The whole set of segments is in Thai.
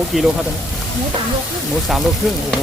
หมูกี่โลครับตอนนี้หมูสามโลครึ่งหมูสามโลครึ่งโอ้โห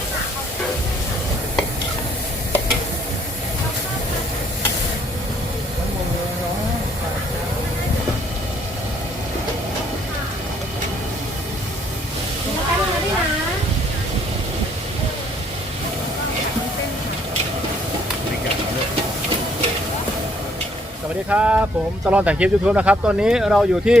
สวัสดี ครับผมตลอดแต่ายคลิปยูทูบนะครับตอนนี้เราอยู่ที่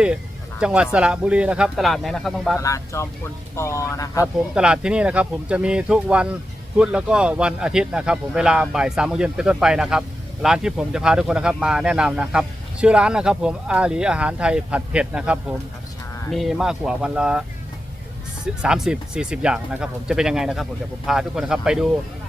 จังหวัดสระบุรีนะครับ ตลาดไหนนะครับน้องตบาสลาดจอมพลปอนะคครัรับบผมตลาดที่นี่นะครับ ผมจะมีทุกวันพุธแล้วก็วันอาทิตย์นะครับ ผมเวลาบ่ายสามโมงเย็นเป็นต้นไปนะครับ ร้านที่ผมจะพาทุกคนนะครับมาแนะนำนะครับ ชื่อร้านนะครับ ผมอาหลีอาหารไทยผัดเผ็ดนะครับ ผมครับใช่มีมากกว่าวันละ30 40 อย่างนะครับ ผมจะเป็นยังไงนะครับ ผมเดี๋ยวผมพาทุกคนนะครับไปดู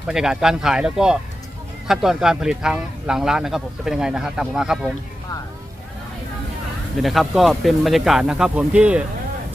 บรรยากาศการขายแล้วก็ ขั้นตอนการผลิตทางหลังร้านนะครับผมจะเป็นยังไงนะครับตามผมมาครับผมนี่นะครับก็เป็นบรรยากาศนะครับ ผมที่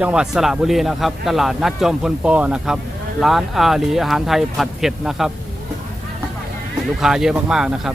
จังหวัดสระบุรีนะครับ ตลาดนัดจอมพลปอนะครับ ร้านอาหลีอาหารไทยผัดเผ็ดนะครับ ลูกค้าเยอะมากๆนะครับ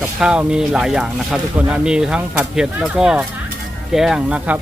กับข้าวมีหลายอย่างนะครับ ทุกคนนะมีทั้งผัดเผ็ดแล้วก็แกงนะครับ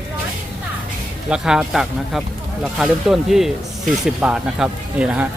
ราคาตักนะครับ ราคาเริ่มต้นที่ 40 บาทนะครับนี่นะฮะ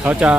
เขาจะ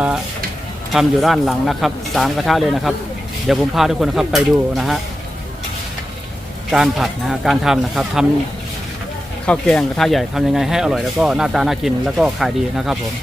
ทำอยู่ด้านหลังนะครับสามกระทะเลยนะครับ เดี๋ยวผมพาทุกคนนะครับไปดูนะฮะการผัดนะฮะการทำนะครับทำข้าวแกงกระทะใหญ่ทำยังไงให้อร่อยแล้วก็หน้าตาน่ากินแล้วก็ขายดีนะครับผม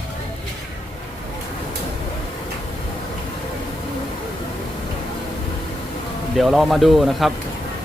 เดี๋ยวเรามาดูนะครับ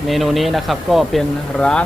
เมนูนี้นะครับก็เป็นร้าน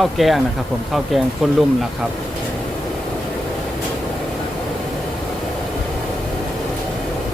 ข้าวแกงนะครับ ผมข้าวแกงคนลุ่มนะครับ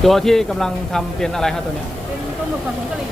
ตัวที่กำลังทำเป็นอะไรครับตัวเนี้ยเป็นปลาหมึกผัดผงกะหรี่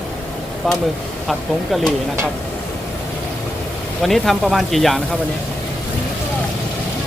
ปลาหมึกผัดผงกะหรี่นะครับ วันนี้ทำประมาณกี่อย่างนะครับวันนี้อันนี้ก็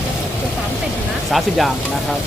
น่าจะเกือบสามสิบอยู่นะ30อย่างนะครับ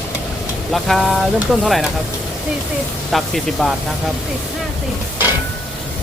ราคาเริ่มต้นเท่าไหร่นะครับสี่สิบตัก40บาทนะครับ สิบห้าสิบ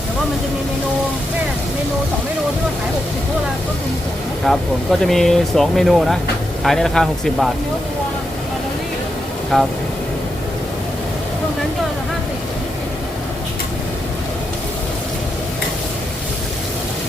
แต่ว่า มันจะมีเมนูแค่เมนูสองเมนูที่ว่าขายหกสิบเพราะว่าต้นทุนสูงครับผมก็จะมี 2 เมนูนะ ขายในราคา 60 บาทเนื้อวัวบาร์ลี่ครับตรงนั้นก็ห้าสิบ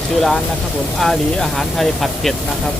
ชื่อร้านนะครับผมอาหลีอาหารไทยผัดเผ็ดนะครับ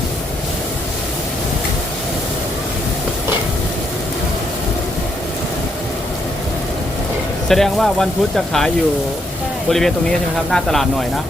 แสดงว่าวันพุธจะขายอยู่ใช่ บริเวณตรงนี้ใช่ไหมครับหน้าตลาดหน่อยนะ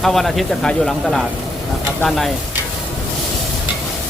ถ้าวันอาทิตย์จะขายอยู่หลังตลาดนะครับด้านใน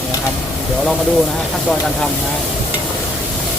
นี่นะครับ เดี๋ยวเรามาดูนะฮะขั้นตอนการทำนะฮะ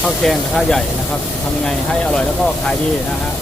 ข้าวแกงกระทะใหญ่นะครับทำยังไงให้อร่อยแล้วก็ขายดีนะฮะ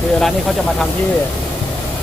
คือร้านนี้เขาจะมาทำที่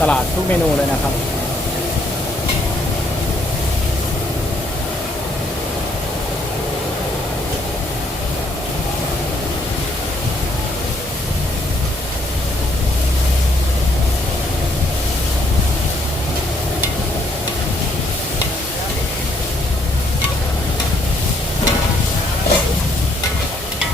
ตลาดทุกเมนูเลยนะครับ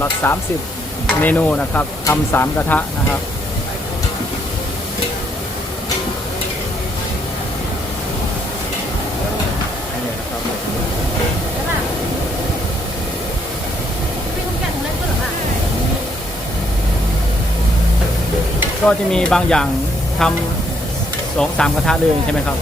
วันละ30 เมนูนะครับทำสามกระทะนะครับก็จะมีบางอย่างทำสองสามกระทะเลยใช่ไหมครับ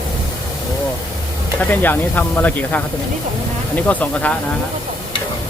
โอ้ถ้าเป็นอย่างนี้ทำวันละกี่กระทะครับตัวอันนี้นี้สองนะอันนี้ก็สองกระทะนะแล้วก็สอง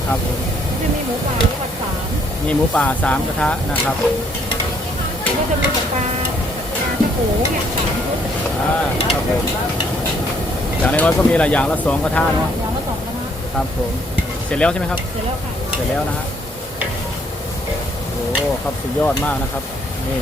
ครับมจะมีหมูป่า มมีหมูป่าสามกระทะนะครับก็จะมีปลาปลาปลาชะโขเนี่ยสามชุดอ่าครับผมอย่างน้อยๆก็มีหลายอย่างละสองกระทะเนาะอย่างละสองนะคะครับผมเสร็จแล้วใช่ไหมครับ เสร็จแล้วค่ะเสร็จแล้วนะฮะโอ้ครับสุดยอดมากนะครับนี่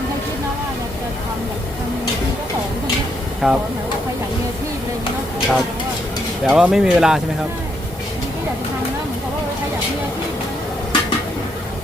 ผมเคยคิดนะว่าเราจะทำแบบทำก็สอน คนนี้ครับสอนเหมือนว่าใครอยากมีอาชีพอะไรอย่างเงี้ยเนาะครับแต่ว่าแต่ว่าไม่มีเวลาใช่ไหมครับ ที่อยากจะทำนะเหมือนกับว่าใครอยากมีอาชีพนะ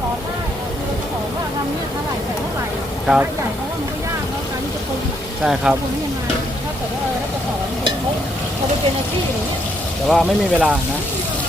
สอนได้คือเราจะสอนว่าทำเนี่ยเท่าไหร่ใส่เท่าไหร่ครับใหญ่เพราะว่ามันก็ยากแล้วการที่จะปรุงอะใช่ครับ ปรุงยังไงถ้าเกิดว่าเออถ้าจะสอนเด็กเขาเขาไปเป็นอาชีพอย่างเงี้ยแต่ว่าไม่มีเวลานะ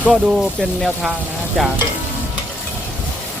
ก็ดูเป็นแนวทางนะจาก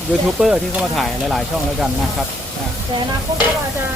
ยูทูบเบอร์ที่เข้ามาถ่ายหลาย ๆ ช่องแล้วกันนะครับอ่าแต่อนาคตก็ว่าจะ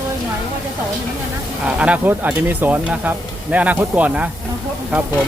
ตัวหน่อยว่าจะสอนอย่างเงี้ยนะอ่าอนาคตอาจจะมีสอนนะครับ ในอนาคตก่อนนะอนาคตครับผม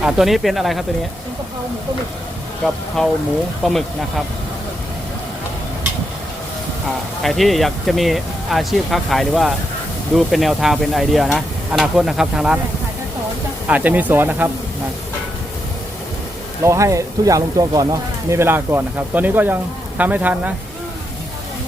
อ่าตัวนี้เป็นอะไรครับตัวนี้เป็นกะเพราหมูกระหมึกกะเพราหมูปลาหมึกนะครับอ่าใครที่อยากจะมีอาชีพค้าขายหรือว่าดูเป็นแนวทางเป็นไอเดียนะ อนาคตนะครับทางร้านแต่ขายจะสอนจะอาจจะมีสอนนะครับนะรอให้ทุกอย่างลงตัวก่อนเนาะมีเวลาก่อนนะครับ ตอนนี้ก็ยังทำไม่ทันนะ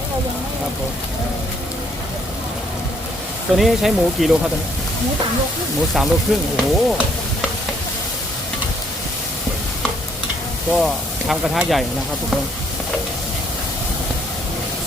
เรายังไม่ ครับผม ตัวนี้ใช้หมูกี่โลครับตัวนี้ หมูสามโลครึ่งหมูสามโลครึ่งโอ้โห ก็ทำกระทะใหญ่นะครับทุกคน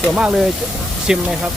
ส่วนมากเลยชิมไหมครับ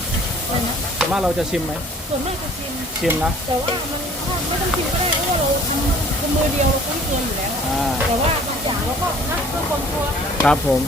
เลยนะส่วนมากเราจะชิมไหมส่วนมากจะชิม ชิมนะแต่ว่ามันไม่ต้องชิมก็ได้เพราะว่าเราทำคือมือเดียวเราคุ้นเคยอยู่แล้ว อ่าแต่ว่าบางอย่างเราก็นะเพื่อคนครัวครับผม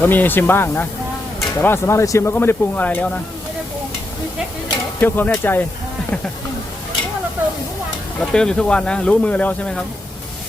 ก็มีชิมบ้างนะได้แต่ว่าส่วนมากเลยชิมแล้วก็ไม่ได้ปรุงอะไรแล้วนะ ไม่ได้ปรุงคือเช็คเฉย เพื่อความแน่ใจๆเพราะว่าเราเติมอยู่ทุกวันเราเติมอยู่ทุกวันนะ รู้มือแล้วใช่ไหมครับ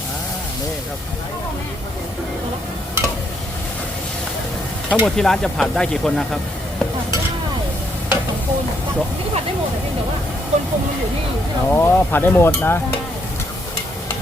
อ่านี่ครับ ทั้งหมดที่ร้านจะผัดได้กี่คนนะครับผัดได้สองคนผัดไม่ได้ผัดได้หมดแต่เพียงแต่ว่าคนปรุงมันอยู่ที่อยู่ที่อ๋เราอผัดได้หมดนะได้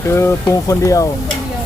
คือปรุงคนเดียว คนเดียว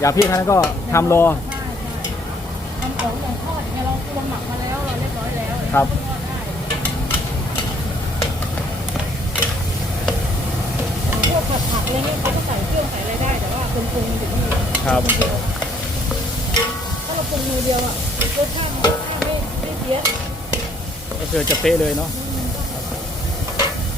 อย่าพี่ท่านก็ทำรอ ใช่ใช่ทำของอย่างทอดเนี่ยเราตวงหมักมาแล้วเราเรียบร้อยแล้วครับทอดได้พวกผัดผัก อะไรเนี่ยเขาก็ใส่เครื่องใส่อะไรได้ แต่ว่าคนปรุงมันอยู่ที่ครับคนเดียวถ้าเราปรุงมือเดียวอะรสชาติมันไม่ไม่เพี้ยนก็คือจะเป๊ะเลยเนาะ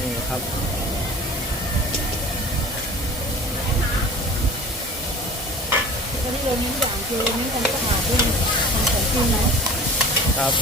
นี่ครับตอนนี้เราเน้นอย่างคือเน้นความสะอาดด้วยทำของจริงนะ ครับ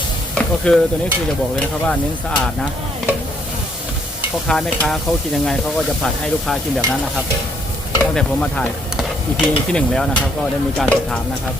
ก็คือตัวนี้คือจะบอกเลยนะครับว่าเน้นสะอาดนะเน้นสะอาดพ่อค้าแม่ค้าเขากินยังไงเขาก็จะผัดให้ลูกค้ากินแบบนั้นนะครับ ตั้งแต่ผมมาถ่าย EP ที่หนึ่งแล้วนะครับ ก็ได้มีการสอบถามนะครับ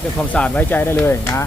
เรื่องความสะอาดไว้ใจได้เลยนะ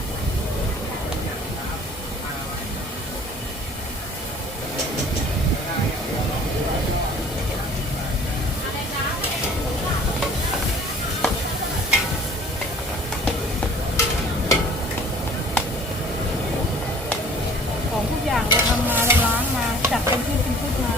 ของทุกอย่างเราทำมาเราล้างมาจัดเป็นชุดเป็นชุดมา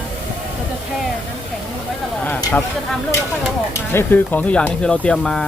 เราจะแช่น้ำแข็งไว้ตลอด อ่า ครับ จะทำแล้วเราค่อยเอาออกมานี่คือของทุกอย่างนี่คือเราเตรียมมา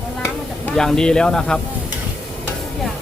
เราล้างมาจากบ้านอย่างดีแล้วนะครับ ทุกอย่าง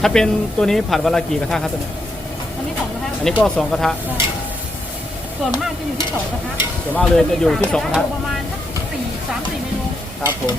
ถ้าเป็นตัวนี้ผัดวันละกี่กระทะครับตัวนี้อันนี้สองกระทะอันนี้ก็สองกระทะใช่ส่วนมากจะอยู่ที่สองกระทะส่วนมากเลยจะอยู่ที่สองกระทะประมาณสักสี่สามสี่เมนูครับผม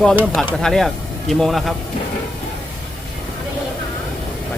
ก็เริ่มผัดกระทะแรกกี่โมงนะครับ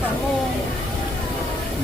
สองโมง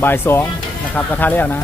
บ่ายสองนะครับกระทะแรกนะ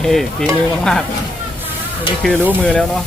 เฮ้ฝีมือมากๆนี่คือรู้มือแล้วเนาะ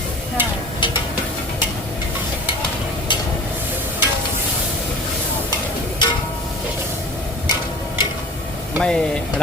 ไม่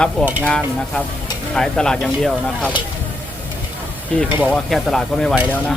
รับออกงานนะครับ ขายตลาดอย่างเดียวนะครับพี่เขาบอกว่าแค่ตลาดก็ไม่ไหวแล้วนะ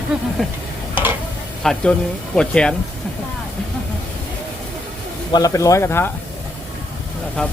ผัดจนปวดแขน วันละเป็นร้อยกระทะนะครับ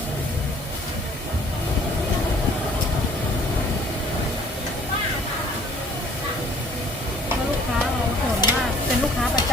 ลูกค้าเราส่วนมากเป็นลูกค้าประจ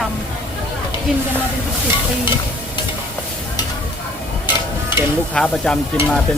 ำกินกันมาเป็นสิบสิบปี เป็นลูกค้าประจำกินมาเป็น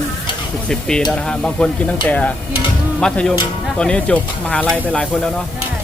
สิบสิบปีแล้วนะฮะบางคนกินตั้งแต่กินมัธยมตอนนี้จบมหาลัยไปหลายคนแล้วเนาะใช่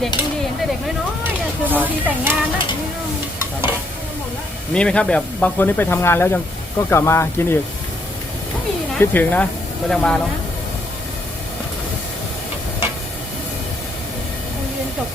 เด็กบางทีเห็นแต่เด็กน้อยๆอะคือบางทีแต่งงานนะนี่ต้องหมดแล้วมีไหมครับแบบบางคนที่ไปทำงานแล้วยังก็กลับมากินอีกก็มีนะคิดถึงนะก็ยังมาเนาะโรงเรียนจบ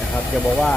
นะครับจะบอกว่า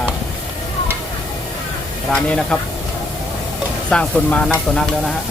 ร้านนี้นะครับ สร้างคนมานักต่อนักแล้วนะฮะ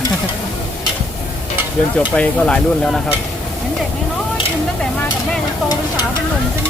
เรียนจบไปก็หลายรุ่นแล้วนะครับเห็นเด็กน้อยๆกินตั้งแต่มากับแม่จนโตเป็นสาวเป็นหนุ่มจน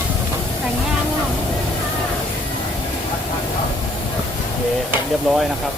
แต่งงานแล้วโอเคเรียบร้อยนะครับ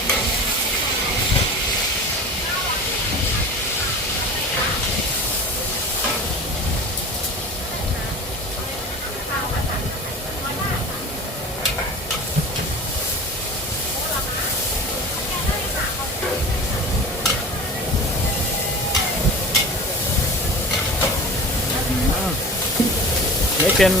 เป็น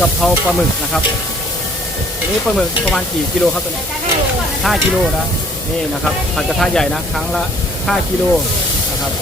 กะเพราปลาหมึกนะครับอันนี้ปลาหมึกประมาณกี่กิโลครับตัวนี้5กิโลนะนี่นะครับผัดกระทะใหญ่นะครั้งละ5กิโลนะครับ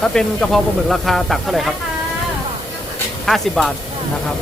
ถ้าเป็นกะเพราปลาหมึกราคาตักเท่าไหร่ครับ50บาทนะครับ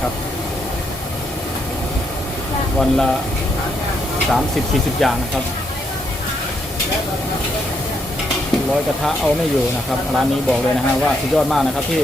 ครับวันละ 30-40 อย่างนะครับร้อยกระทะเอาไม่อยู่นะครับร้านนี้บอกเลยนะฮะว่าสุดยอดมากนะครับที่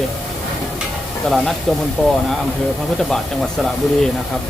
ตลาดนัดจอมพลปอนะอำเภอพระพุทธบาทจังหวัดสระบุรีนะครับ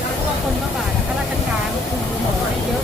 เพราะว่าคนก็บาทอะข้าราชการคือหมอได้เยอะ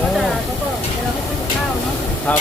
เขาจะเขาก็เวลาเขาซื้อกับข้าวเนาะ ครับ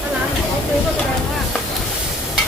ถ้าร้านไหนเขาซื้อก็แสดงว่า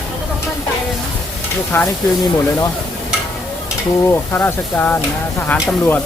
เขาก็ต้องมั่นใจอะเนาะ ลูกค้านี่คือมีหมดเลยเนาะครูข้าราชการนะทหารตำรวจ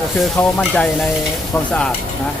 ก็คือเขามั่นใจในความสะอาดนะ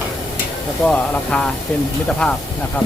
แล้วก็ราคาเป็นมิตรภาพนะครับ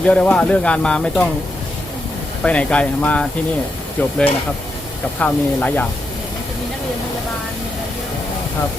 เรียกได้ว่าเลือกงานมาไม่ต้องไปไหนไกลมาที่นี่จบเลยนะครับ กับข้าวมีหลายอย่างครับ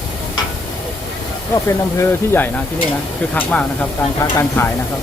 ก็เป็นอำเภอที่ใหญ่นะที่นี่นะคือคักมากนะครับ การค้าการขายนะครับ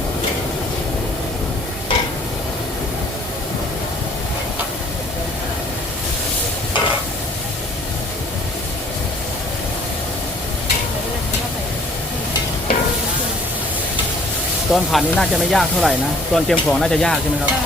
ตอนผ่านนี้น่าจะไม่ยากเท่าไหร่นะตอนเตรียมของน่าจะยากใช่ไหมครับใช่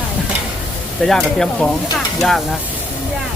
จะยากกับเตรียมของยากนะมันยาก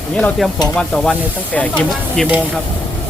อย่างนี้เราเตรียมของวันต่อวันเนี่ยตั้งแต่กี่โมงกี่โมงครับ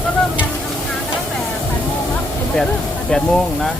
ก็เริ่มงานทำงานกันตั้งแต่แปดโมงแล้วแปดแปดโมงนะ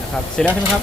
นะครับเสร็จแล้วใช่ไหมครับ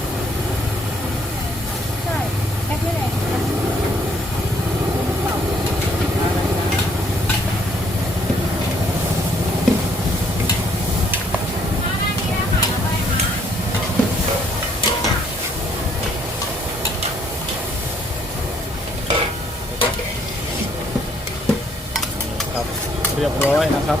นะครับ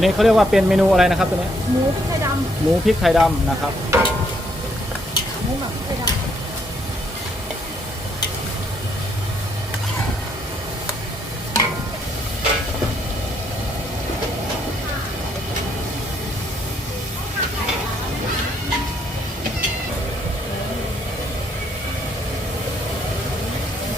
ตัวนี้เขาเรียกว่าเป็นเมนูอะไรนะครับตัวนี้หมูพริกไทยดหมูพริกไทยดำนะครับ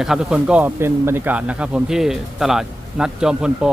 นะครับ ทุกคนก็เป็นบรรยากาศนะครับ ผมที่ตลาดนัดจอมพลปอ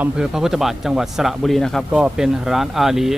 อำเภอพระพุทธบาทจังหวัดสระบุรีนะครับ ก็เป็นร้านอาลี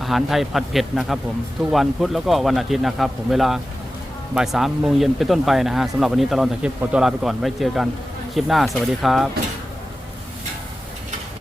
อาหารไทยผัดเผ็ดนะครับ ผมทุกวันพุธแล้วก็วันอาทิตย์นะครับ ผมเวลาบ่ายสามโมงเย็นเป็นต้นไปนะฮะสำหรับวันนี้ตลอดถ่ายคลิปขอตัวลาไปก่อนไว้เจอกันคลิปหน้าสวัสดีครับ